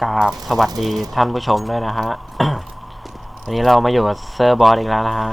กราบสวัสดีท่านผู้ชมด้วยนะฮะ วันนี้เรามาอยู่กับเซอร์บอสอีกแล้วนะฮะ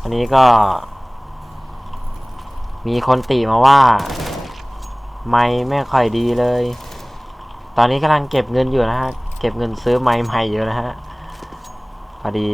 วันนี้ก็ มีคนติมาว่า ไม่ไม่ค่อยดีเลย ตอนนี้กำลังเก็บเงินอยู่นะฮะ เก็บเงินซื้อไม้ใหม่อยู่นะฮะ พอดี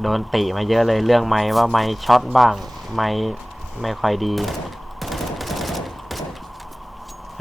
โดนติมาเยอะเลยเรื่องไม้ว่าไม้ช็อตบ้าง ไม้ไม่ค่อยดี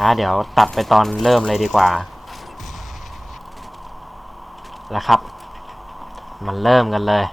อะเดี๋ยวตัดไปตอนเริ่มเลยดีกว่าแล้วครับ มันเริ่มกันเลย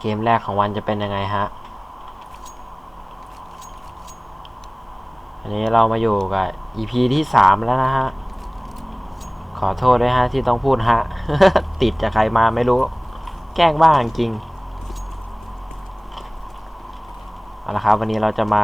เกมแรกของวันจะเป็นยังไงฮะ อันนี้เรามาอยู่กับ EP ที่สามแล้วนะฮะ ขอโทษด้วยฮะที่ต้องพูดฮะ ติดจากใครมาไม่รู้ แกล้งบ้างจริง เอาละครับ วันนี้เราจะมา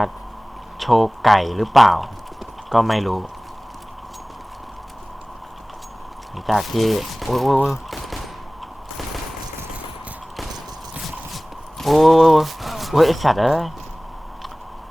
โชว์ไก่หรือเปล่า ก็ไม่รู้หลังจากที่โอ้ยโอ้ยโอ้ยโอ้ยไอสัตว์เอ้ย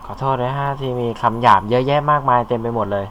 ขอโทษนะฮะที่มีคำหยาบเยอะแยะมากมายเต็มไปหมดเลย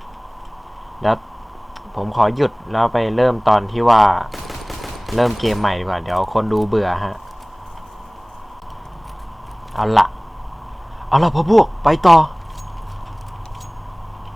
แล้วผมขอหยุดแล้วไปเริ่มตอนที่ว่าเริ่มเกมใหม่ดีกว่า เดี๋ยวคนดูเบื่อฮะ เอาละเอาละพ่อพวกไปต่อ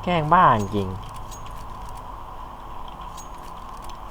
แกล้งบ้าจริง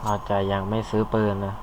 เราจะยังไม่ซื้อปืนนะ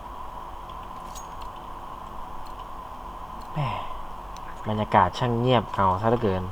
แหมบรรยากาศช่างเงียบเหงาซะเหลือเกิน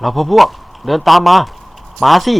เราพวกพวก เดินตามมา มาสิ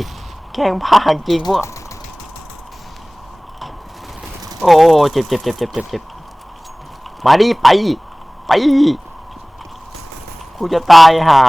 แกล้งบ้าจริงพวก โอ้เจ็บเจ็บเจ็บเจ็บเจ็บเจ็บมาดิไป ไปกูจะตายห่า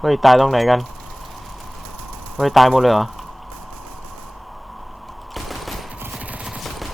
เฮ้ย ตายตรงไหนกัน เฮ้ย ตายหมดเลยเหรอ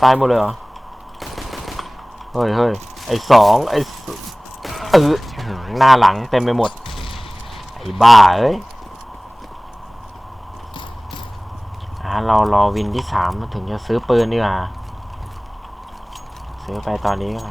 ตายหมดเลยเหรอ เฮ้ยเฮ้ยไอสองไอเออหน้าหลังเต็มไปหมด ไอ้บ้าเอ้ยอ่าเรารอวินที่สามถึงจะซื้อปืนดีกว่า ซื้อไปตอนนี้ก็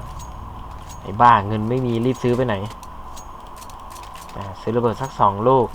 ไอ้บ้าเงินไม่มีรีบซื้อไปไหนซื้อระเบิดสักสองลูก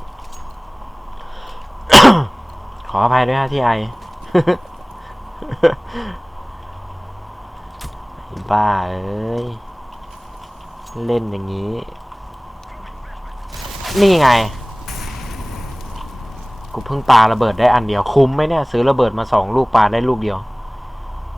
ขออภัยด้วยฮะที่ไอไอ้บ้าเอ้ย เล่นอย่างนี้ นี่ไง กูเพิ่งปาระเบิดได้อันเดียวคุ้มไหมเนี่ย ซื้อระเบิดมาสองลูกปาได้ลูกเดียว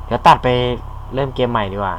เดี๋ยวตัดไป เริ่มเกมใหม่ดีกว่า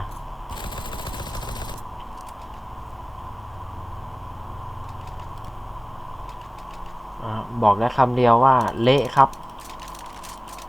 บอกได้คำเดียวว่าเละครับ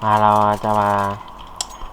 มาเราจะมา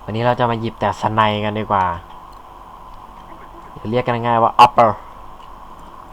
วันนี้เราจะมาหยิบแต่สไนกันดีกว่า เรียวเรียกกันง่ายว่า upper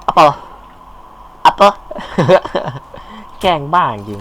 upper upper แกล้งบ้าจริง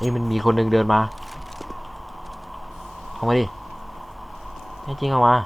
นี่มันมีคนหนึ่งเดินมาเข้ามาดิ แน่จริงเข้ามา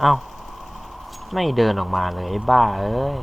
เอ้า ไม่เดินออกมาเลย บ้าเอ้ย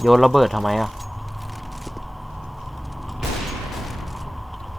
โยนระเบิดทำไมอะ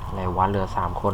อะไรวะเหลือสามคน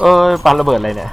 เอ้ยปันระเบิดอะไรเนี่ย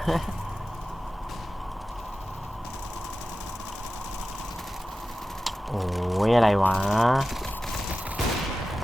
โอ้ยอะไรวะ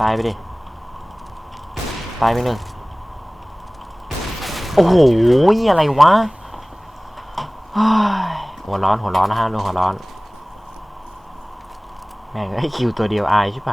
ตายไปดิ ตายไปหนึ่ง โอ้โหอะไรวะหัวร้อนหัวร้อนนะฮะดูหัวร้อน แม่งไอ้คิวตัวเดียวอายใช่ไหม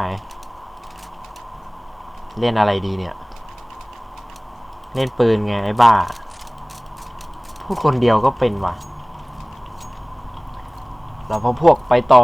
เล่นอะไรดีเนี่ย เล่นปืนไงไอ้บ้า พูดคนเดียวก็เป็นว่ะเราพอพวกไปต่อ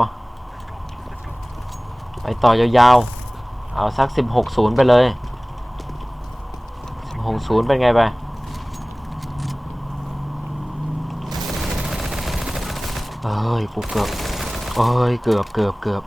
ไปต่อยาวๆ เอาสักสิบหกศูนย์ไปเลยสิบหกศูนย์เป็นไงไป เอ้ยกูเกือบเอ้ยเกือบเกือบเกือบ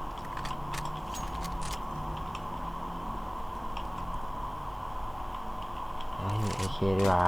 เอ้ยโอเคดีกว่า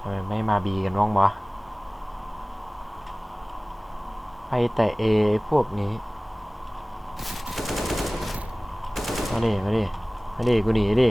ทำไมไม่มาบีกันบ้างวะไปแต่เอพวกนี้มาดิมาดิมาดิกูหนีดิ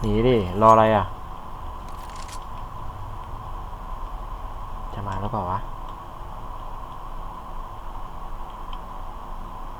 หนีดิรออะไรอะ จะมาหรือเปล่าวะ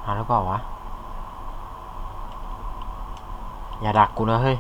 มาหรือเปล่าวะ อย่าดักกูนะเฮ้ย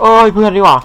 เอ้ยเพื่อนดีกว่า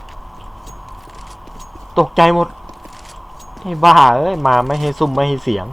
ตกใจหมดไอ้บ้าเอ้ย มาไม่ให้ซุ่มไม่ให้เสียง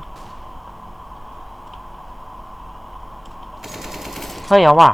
เฮ้ยเอาว่ะ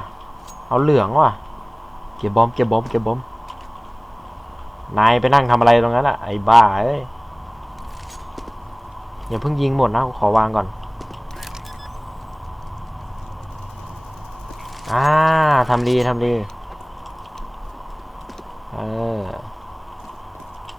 เอาเหลืองว่ะ เก็บบอม เก็บบอม เก็บบอม นายไปนั่งทำอะไรตรงนั้นอะไอ้บ้าเอ้ยอย่าเพิ่งยิงหมดนะขอวางก่อน อ่าทำดีทำดีเออ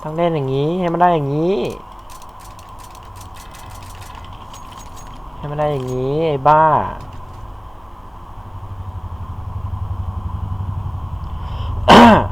ต้องเล่นอย่างนี้ให้มันได้อย่างนี้ ให้มันได้อย่างนี้ไอ้บ้า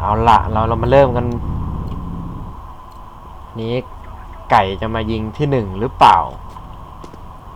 เอาละเราเรามาเริ่มกัน นี้ไก่จะมายิงที่หนึ่งหรือเปล่า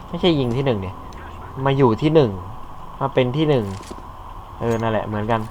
ไม่ใช่ยิงที่หนึ่งเนี่ย มาอยู่ที่หนึ่งมาเป็นที่หนึ่งเออนั่นแหละเหมือนกัน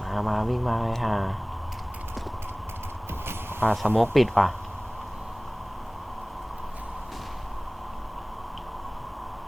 มามาวิ่งมาเลยฮะอ่าสมกปิดป่ะ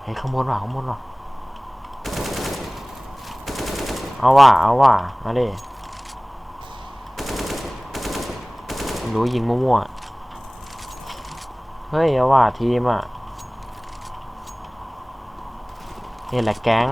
เฮ้ยข้างบนว่ะข้างบนว่ะเอาว่ะเอาว่ะมาดิ รู้ยิงมั่วๆ เฮ้ยเอาว่ะทีมอะ นี่แหละแก๊ง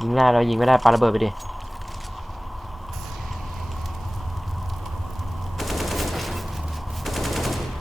ยิงได้เรายิงไม่ได้ปาระเบิดไปดิ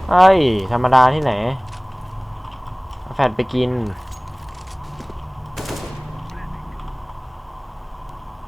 เฮ้ย ธรรมดาที่ไหน แฟดไปกิน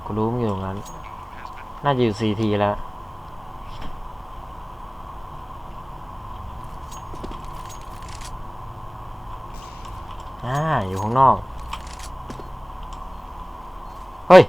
กูรู้มึงอยู่ตรงนั้น น่าจะอยู่ซีทีแล้ว อยู่ข้างนอก เฮ้ย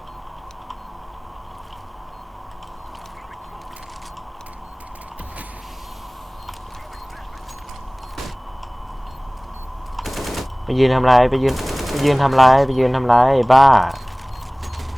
ไปยืนทำไรไปยืนไปยืนทำไรไปยืนทำไรบ้า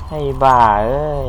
ให้บ้าเอ้ย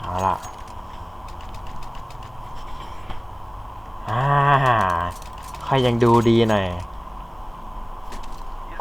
เอาล่ะ อ่าค่อยยังดูดีหน่อย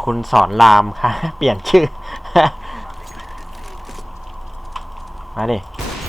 คุณสอนรามค่ะ เปลี่ยนชื่อ มาดิ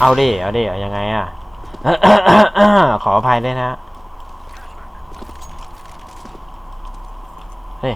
เอาดิ เอาดิ เอายังไงอะ ขออภัยด้วยนะเฮ้ย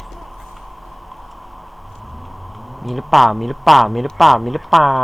มีหรือเปล่า มีหรือเปล่า มีหรือเปล่า มีหรือเปล่า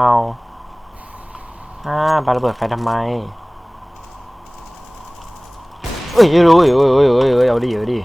อ่าปาระเบิดไฟทำไม เอ้ยรู้เอ้ยเอ้ยเอ้ยเอ้ยเอ้ยเอาดิเอาดิ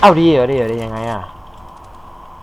เอาดิเอาดิเอาดิยังไงอะ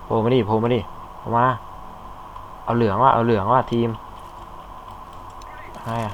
โผล่มาดิโผล่มาดิออกมา เอาเหลืองว่ะเอาเหลืองว่ะทีมใครอะ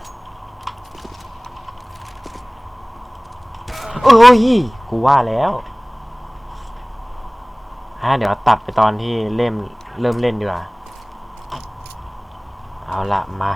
โอ้ยกูว่าแล้วอะเดี๋ยวตัดไปตอนที่เล่มเริ่มเล่นดีกว่า เอาละมา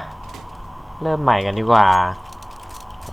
เริ่มใหม่กันดีกว่า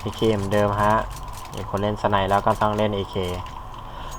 AK เหมือนเดิมฮะมีคนเล่นสไนแล้วก็ต้องเล่น AK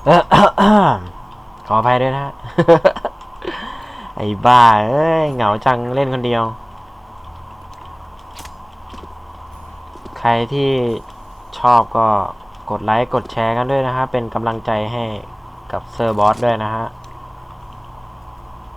เออขออภัยด้วยนะฮะไอ้บ้า เอ้ย เหงาจังเล่นคนเดียว ใครที่ชอบก็กดไลค์ กดแชร์กันด้วยนะฮะ เป็นกำลังใจให้กับเซอร์บอสด้วยนะฮะ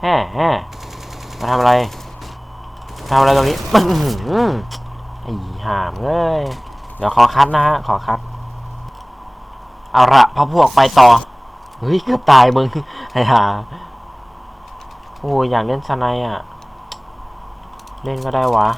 แฮ่แฮ่มาทำอะไร ทำอะไรตรงนี้ไอ้ห่ามเอ้ย เดี๋ยวขอคัดนะฮะ ขอคัด เอาละพอพวกไปต่อ เฮ้ย เกือบตายมึง ไอ้ห่า โอ้ยอยากเล่นสไนด์อะ เล่นก็ได้วะ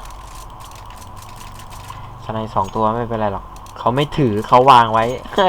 สไนสองตัวไม่เป็นไรหรอก เขาไม่ถือเขาวางไว้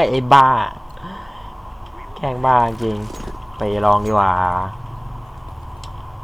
ไอ้บ้า แกล้งบ้าจริง ไปลองดีกว่า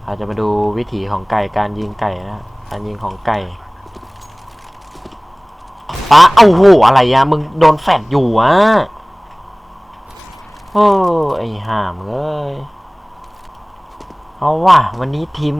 อาจจะมาดูวิถีของไก่การยิงไก่นะ การยิงของไก่ ป้าเอ้าโหอะไรอะมึงโดนแฟดอยู่อะโอ้ไอห่ามเอ้ยเอาว่ะวันนี้ทีม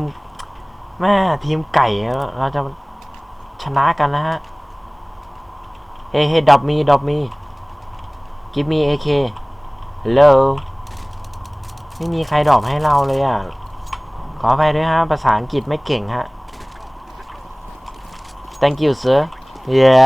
แม่ทีมไก่เราจะชนะกันนะฮะเฮ้เฮ้ดอปมีดอปมี give me AK hello ไม่มีใครดรอปให้เราเลยอะ ขอไปด้วยฮะภาษาอังกฤษไม่เก่งฮะ thank you sir yeah อะไร เงี้ย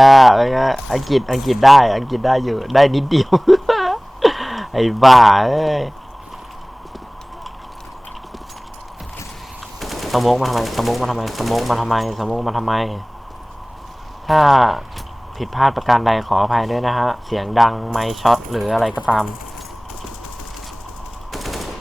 อังกฤษอังกฤษได้ อังกฤษได้อยู่ ได้นิดเดียว ไอ้บ้าเอ้ยสโมกมาทำไมสโมกมาทำไมสโมกมาทำไมสโมกมาทำไม ถ้าผิดพลาดประการใดขออภัยด้วยนะฮะ เสียงดังไมค์ช็อตหรืออะไรก็ตาม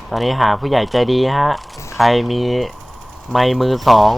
ตอนนี้หาผู้ใหญ่ใจดีฮะ ใครมีไมค์มือสอง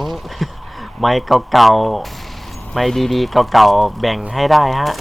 ไมค์เก่าๆ ไมค์ดีๆ เก่าๆ แบ่งให้ได้ฮะ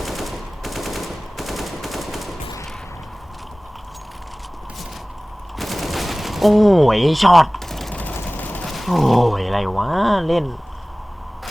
โอ้ยช็อต โอ้ย อะไรวะ เล่น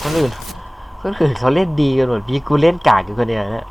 คนอื่น คนอื่นเขาเล่นดีกันหมดพี่กูเล่นกากอยู่คนเดียวนี่ย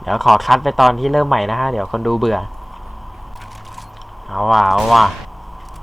เดี๋ยวขอคัดไปตอนที่เริ่มใหม่นะฮะ เดี๋ยวคนดูเบื่อ เอาว่ะเอาว่ะ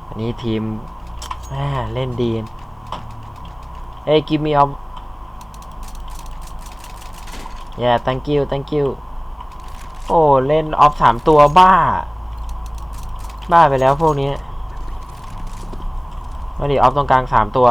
อันนี้ทีมแมเล่นดี เอ้ย give me up yeah thank you thank you โอ้เล่นออฟสามตัวบ้า บ้าไปแล้วพวกนี้มาดิออฟตรงกลางสามตัว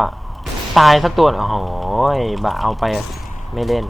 ตายสักตัวโอ้โหบ้าเอาไปไม่เล่น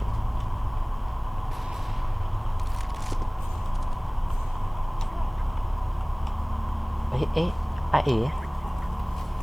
เอ๊ะเอ๊ะอะเอ๋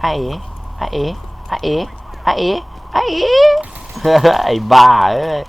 อะเอ๋อะเอ๋อะเอ๋อะเอ๋อะเอ๋ไอ้บ้าเอ้ย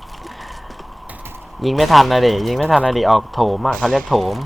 ยิงไม่ทันนะเด็ยิงไม่ทันนะเด็ออกโถมอะเขาเรียกโถม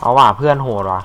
เอาว่ะเพื่อนโหดว่ะ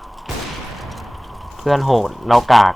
เพื่อนโหดเรากาก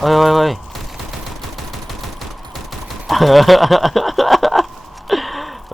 เอ้ยเอ้ยเอ้ย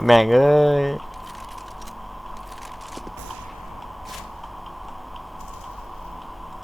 แม่งเอ้ย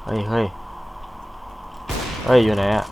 เฮ้ยเฮ้ยเฮ้ยอยู่ไหนอะ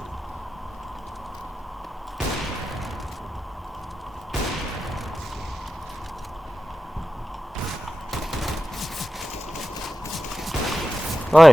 เฮ้ย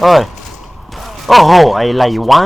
เฮ้ย โอ้โห ไอ้ไรวะ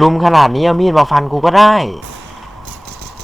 ลุมขนาดนี้เอามีดมาฟันกูก็ได้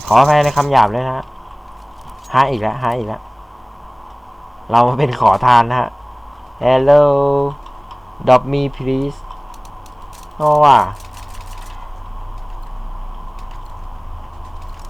ขออภัยในคำหยาบเลยนะฮะหาอีกแล้วหาอีกแล้ว เรามาเป็นขอทานนะฮะ Hello Drop me please โอ้ว่ะ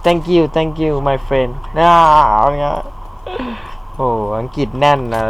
Thank you thank you my friend น่าเอาเงี้ยโอ้อังกฤษแน่นนะ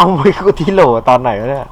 เอาไปกูที่โหลตอนไหนวะเนี่ย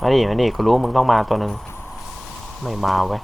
มาดิมาดิกูรู้มึงต้องมาตัวหนึ่งไม่มาเว้ย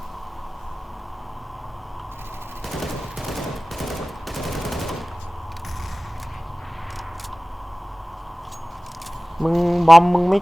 มึงบอมมึงไม่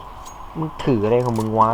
มึงถืออะไรของมึงวะ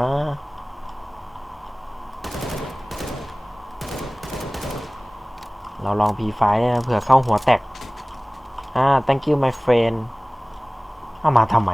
เราลองพีไฟนะเผื่อเข้าหัวแตกอ่า thank you my friend เอามาทำไม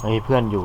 เฮ้ยเพื่อนอยู่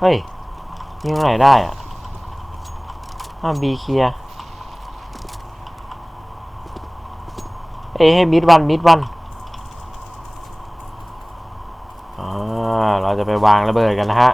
เฮ้ยยิงตรไหนได้อะอ้าบีเคลียเอ้ให้มิดวันมิดวันอ่าเราจะไปวางระเบิดกันนะฮะ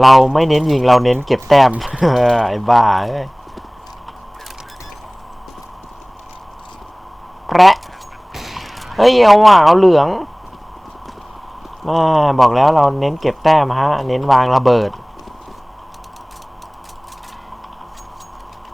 เราไม่เน้นยิงเราเน้นเก็บแต้ม ไอ้บ้าเอ้ยแพระเฮ้ยเอาว่ะเอาเหลืองมาบอกแล้วเราเน้นเก็บแต้มฮะ เน้นวางระเบิด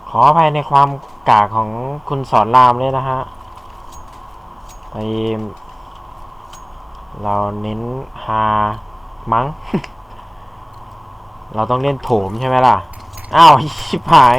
ขออภัยในความกากของคุณสอนรามเลยนะฮะไปเราเน้นฮามั้ง เราต้องเล่นโถมใช่ไหมล่ะ อ้าวชิบหาย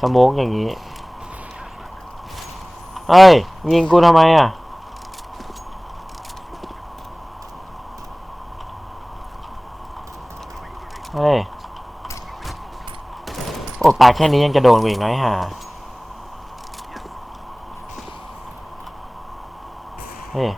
สโมกอย่างนี้เฮ้ย ยิงกูทำไมอะ เฮ้ย โอ้ปาแค่นี้ยังจะโดนกูอีกน้อยห่าเฮ้ย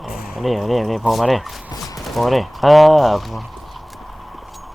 เอ้ยมาดิมาดิมาดิโผล่มาดิ โผล่ดิเออ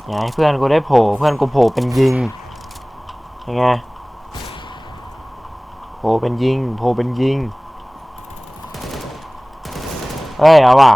อย่าให้เพื่อนกูได้โผล่เพื่อนกูโผล่เป็นยิงยังไงโผล่เป็นยิงโผล่เป็นยิงเอ้ยเอาว่ะ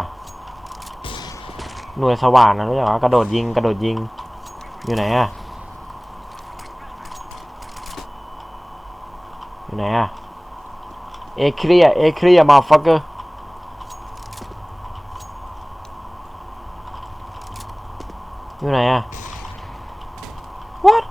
หน่วยสว่านนะรู้จักว่ากระโดดยิงกระโดดยิงอยู่ไหนอะอยู่ไหนอะเอเคลียเอเคลียมาฟักเกอร์ อยู่ไหนอะ what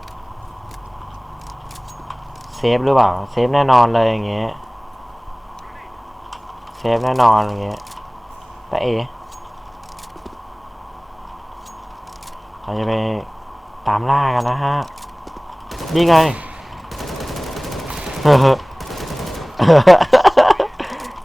เซฟหรือเปล่า เซฟแน่นอนเลยอย่างเงี้ย เซฟแน่นอนอย่างเงี้ย แต่เอเราจะไปตามล่ากันนะฮะ นี่ไง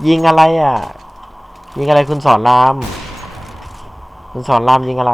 ยิงอะไรอะ ยิงอะไรคุณสอนราม คุณสอนรามยิงอะไร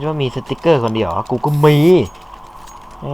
คิดว่ามีสติกเกอร์คนเดียวกูก็มีแหม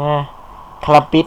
คาราปิด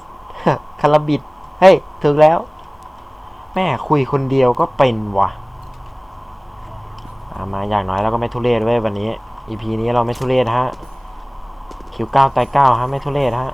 คาราบิด เฮ้ยถูกแล้ว แม่คุยคนเดียวก็เป็นวะอะมาอย่างน้อยเราก็ไม่ทุเรศเว้ยวันนี้ EP นี้เราไม่ทุเรศฮะ คิวเก้าไตเก้าฮะไม่ทุเรศฮะ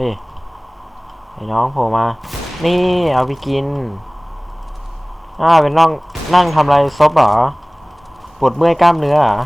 ดิไอ้น้องโผล่มา นี่เอาไปกิน อ้าเป็นนั่งนั่งทำอะไรซบเหรอ ปวดเมื่อยกล้ามเนื้อเหรอ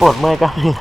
ปวดเมื่อยกล้ามเนื้อ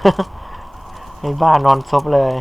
ไอ้บ้านอนซบเลย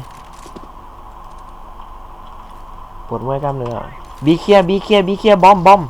ปวดเมื่อยกล้ามเนื้อบีเคียบีเคียบีเคียบอมบอม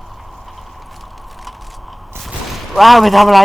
ว้าวไปทำอะไร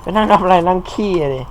ไปนั่งทำอะไรนั่งขี้อะดิ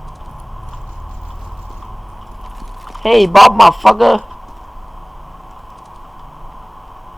เฮ้ยบอมมาฟักเกอร์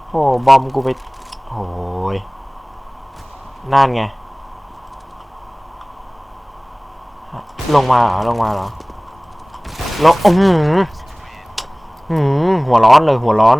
โอ้บอมกูไปโอ้ยนั่นไง ลงมาเหรอลงมาเหรอลงอือหือหือหัวร้อนเลยหัวร้อน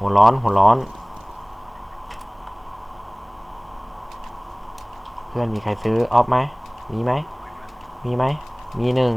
หัวร้อนหัวร้อน เพื่อนมีใครซื้อออฟไหมมีไหมมีไหมมีหนึ่ง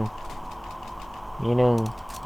มีหนึ่ง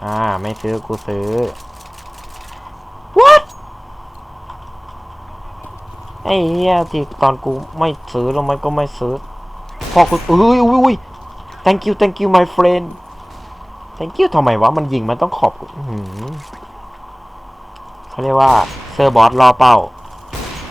อ่า ไม่ซื้อกูซื้อ what ไอ้เหี้ยที่ตอนกูไม่ซื้อแล้วมันก็ไม่ซื้อ พอกูอุ้ยอุ้ยอุ้ย thank you thank you my friend thank you ทำไมวะ มันยิงมันต้องขอบกูอื้อหือเขาเรียกว่าเซอร์บอสรอเป้า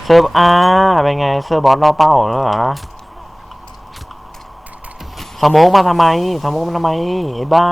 เซอร์อาเป็นไง เซอร์บอสรอเป้าเนอะเหรอสโมกมาทำไมสโมกมาทำไมไอ้บ้า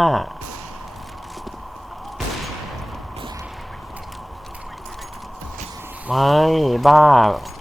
ไม่บ้า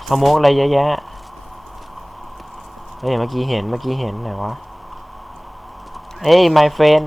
สโมกอะไรเยอะแยะ เฮ้ยเมื่อกี้เห็นเมื่อกี้เห็นไหนวะเอ้ย my friend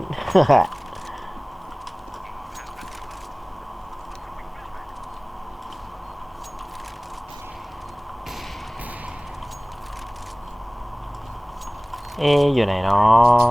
เอ้ยอยู่ไหนเนาะ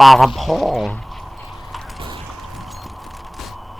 ปลาทำพอง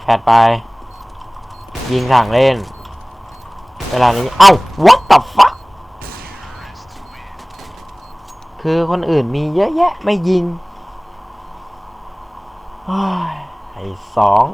แฟดไป ยิงสั่งเล่น เวลานี้ เอ้า what the fuck คือคนอื่นมีเยอะแยะไม่ยิงไอ้สอง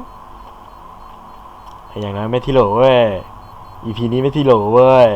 ไอ้ย่างนั้นไม่ที่โหลเว้ย EP นี้ไม่ที่โหลเว้ย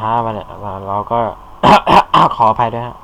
ถ้ามันเนี่ยเราก็ ขออภัยด้วยฮะ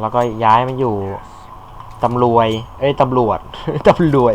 แล้วก็ย้ายมาอยู่ตำรวจเอ้ยตำรวจตำรวจ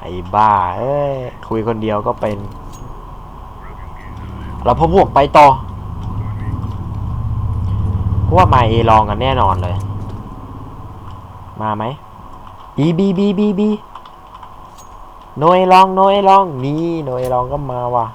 ไอ้บ้า เอ้ยคุยคนเดียวก็เป็น เราพบวกไปต่อ ราะว่ามาเอลองกันแน่นอนเลย มาไหมบีบีบีบีบีโนเอลองโนเอลองนี่โนเอลองก็มาว่ะ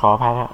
ขออภัยนะ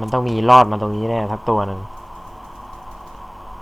มันต้องมีรอดมาตรงนี้แน่ทักตัวหนึ่ง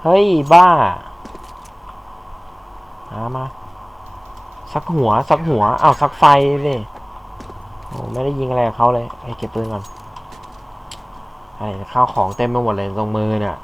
เฮ้ย บ้ามามา สักหัว สักหัวอ้าวสักไฟเลยโอ้ไม่ได้ยิงอะไรกับเขาเลยไอ้เก็บปืนก่อน ไอ้ข้าวของเต็มไปหมดเลยตรงมือเนี่ย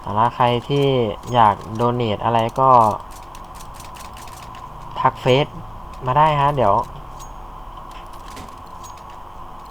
แต่ละใครที่อยากโดเนทอะไรก็ ทักเฟซมาได้ฮะ เดี๋ยว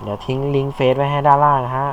เดี๋ยวทิ้งลิงก์เฟซไว้ให้ด้านล่างนะฮะ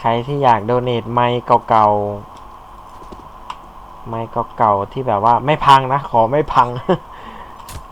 ใครที่อยากโดเนทไมค์เก่าๆ ไมค์เก่าๆที่แบบว่าไม่พังนะ ขอไม่พัง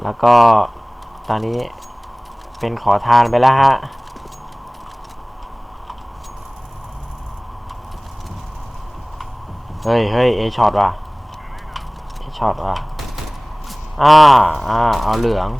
แล้วก็ตอนนี้เป็นขอทานไปแล้วฮะ เฮ้ยเฮ้ยเอช็อตว่ะเอช็อตว่ะอ่าอ่าเอาเหลือง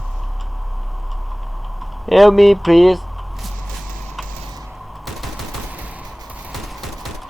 Help me please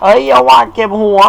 เอ้ยอย่าว่าเก็บหัว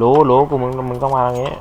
รู้รู้กูมึงมึงต้องมาอย่างงี้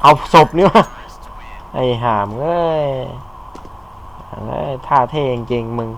เอาศพนี่วะไอ้หามเอ้ยเอ้ยท่าเท่จริงมึง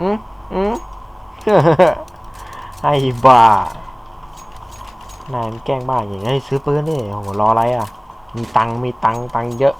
อืมอืม ไอ้บ้านายมันแกล้งบ้าอย่างนี้ยซื้อปืนดิโอ้โหรออะไรอะ มีตังมีตังตังเยอะ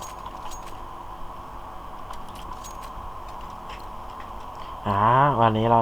อ่าวันนี้เรา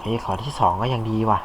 เฮ้ยขอที่สองก็ยังดีว่ะ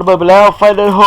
ระเบิดไปแล้วไฟเดอร์โฮ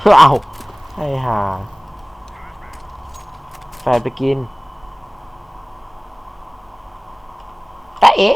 เฮ้ยเอาให้ห่าแฟนไปกิน ตาเอ๋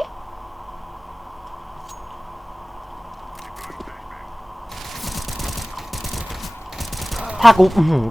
ถ้ากู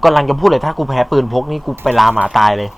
กำลังจะพูดเลยถ้ากูแพ้ปืนพกนี่กูไปลาหมาตายเลย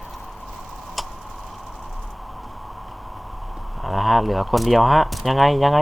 เอาละฮะเหลือคนเดียวฮะ ยังไงยังไง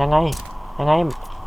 ยังไง ยังไง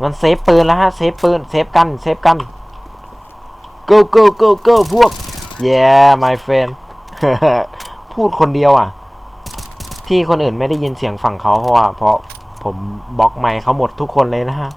มันเซฟปืนแล้วฮะเซฟปืนเซฟกันเซฟกัน go go go go พวก yeah my friend พูดคนเดียวอะ ที่คนอื่นไม่ได้ยินเสียงฝั่งเขาเพราะว่าเพราะผมบล็อกไมค์เขาหมดทุกคนเลยนะฮะ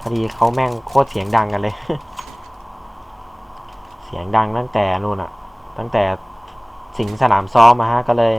พอดีเขาแม่งโคตรเสียงดังกันเลย เสียงดังตั้งแต่นู่นอะตั้งแต่สิงสนามซ้อมมาฮะก็เลย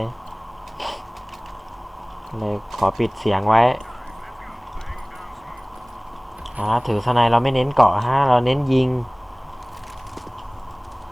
เลยขอปิดเสียงไว้อ่าถือสไนเราไม่เน้นเกาะฮะเราเน้นยิง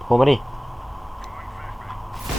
โผล่มาดิ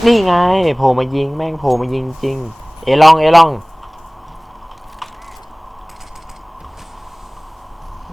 นี่ไงโผล่มายิงแม่งโผล่มายิงจริง เอลองเอลอง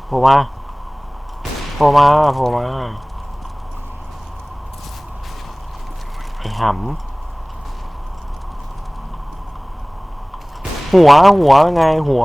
โผล่มาโผล่มาโผล่มาไอ้หำหัวหัวไงหัว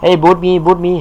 เฮ้ยบูทมีบูทมี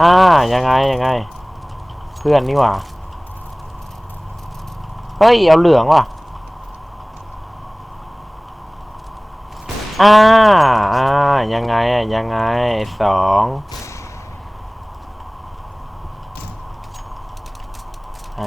อ่ายังไงยังไง เพื่อนนี่หว่า เฮ้ย เอาเหลืองว่ะ อ่าอ่ายังไงอะยังไงสอง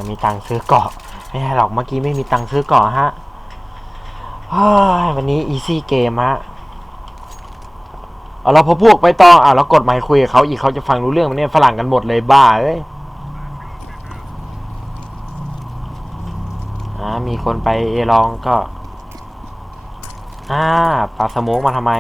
มีตังค์ซื้อเกาะไม่ใช่หรอกเมื่อกี้ไม่มีตังค์ซื้อเกาะฮะวันนี้อีซี่เกมฮะ เอาเราพอพวกไปต่ออะแล้วกดไมค์คุยกับเขาอีกเขาจะฟังรู้เรื่องมันเนี่ยฝรั่งกันหมดเลยบ้าเอ้ยอ่ามีคนไปเอลองก็อ่าปาสโมกมาทำไม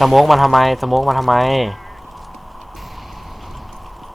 สโมกมาทำไม สโมกมาทำไม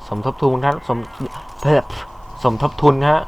สมทบทุนครับ สมเพิ่สมทบทุนฮะ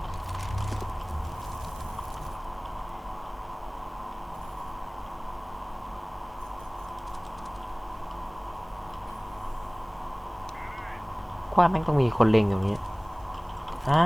กว่าแม่งต้องมีคนเล็งอย่างนี้อ่า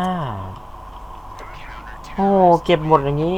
โอ้เก็บหมดอย่างนี้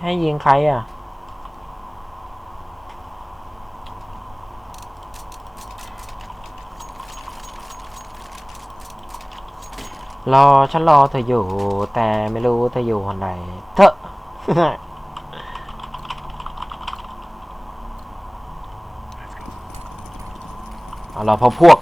ให้ยิงใครอะรอฉันรอเธออยู่ แต่ไม่รู้เธออยู่คนใดเธอเอาเราพอพวก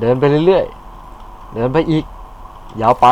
เดินไปเรื่อยๆ เดินไปอีก ยาวไป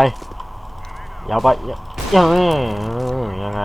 ยาวไปยังยังไง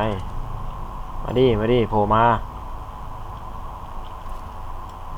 มาดิ มาดิโผล่มา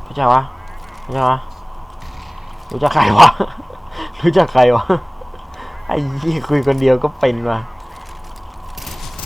พรู้จักวะพรู้จักวะรู้จักใครวะ รู้จักใครวะ ไอ้ยี่คุยคนเดียวก็เป็นว่ะ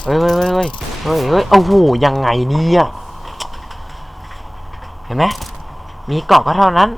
เฮ้ยเฮ้ยเฮ้ยเฮ้ยเฮ้ยเฮ้ยโอ้โหยังไงเนี่ย เห็นไหมมีเกาะก็เท่านั้น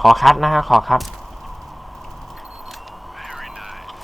ขอคัดนะฮะขอคัด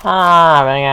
อ่าเป็นไง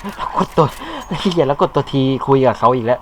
แล้วกดตัวแล้วขี้เกียจแล้วกดตัวทีคุยกับเขาอีกแล้ว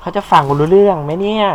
เขาจะฟังกูรู้เรื่องไหมเนี่ย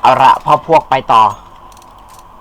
เอาละพอพวกไปต่อ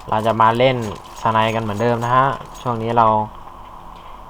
เราจะมาเล่นสไนกันเหมือนเดิมนะฮะ ช่วงนี้เรา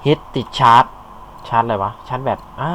ฮิตติดชาร์จ ชาร์จอะไรวะ ชาร์จแบตอ่า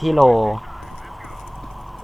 ที่โล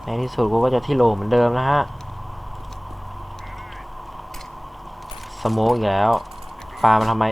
ในที่สุดกูก็จะที่โลเหมือนเดิมนะฮะ โมกอีกแล้วปลามาทำไม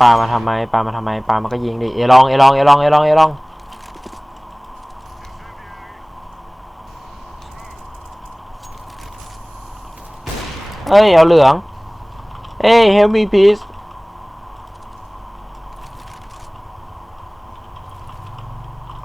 ปลามาทำไมปลามาทำไมปลามันก็ยิงดิเอลองเอลองเอลองเอลองเอลองเอ้ยเอาเหลือง เอ้ย help me please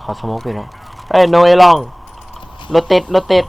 ขอสโมกไปน่อยเอ้ย no เอลองรถติดรถติด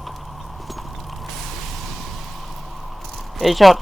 เอ้ยช็อต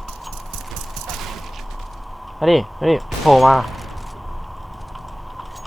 มาดิมาดิโผล่มา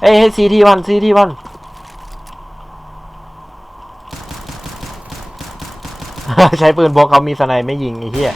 เอ้ยซีทีวันซีทีวันใช้ปืนพกเขามีสไนไม่ยิงไอ้เหี้ย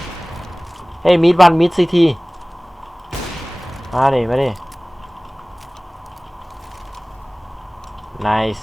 เฮ้ยมิดวันมิดซีทีมาดิมาดิ nice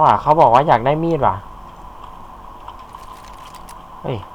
ว่าเขาบอกว่าอยากได้มีดว่ะ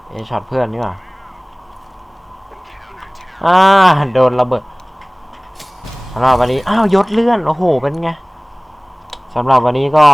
เฮ้ยเอช็อตเพื่อนนี่ว่ะอ่าโดนระเบิดสำหรับวันนี้ อ้าวยศเลื่อน โอ้โห เป็นไงสำหรับวันนี้ก็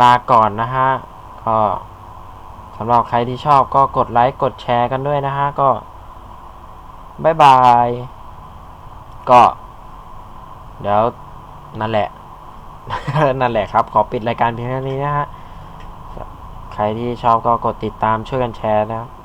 ลาก่อนนะฮะ ก็สำหรับใครที่ชอบก็กดไลค์ กดแชร์กันด้วยนะฮะ ก็บายบาย ก็ เดี๋ยวนั่นแหละ นั่นแหละครับ ขอปิดรายการเพียงเท่านี้นะฮะ ใครที่ชอบก็กดติดตามช่วยกันแชร์นะครับ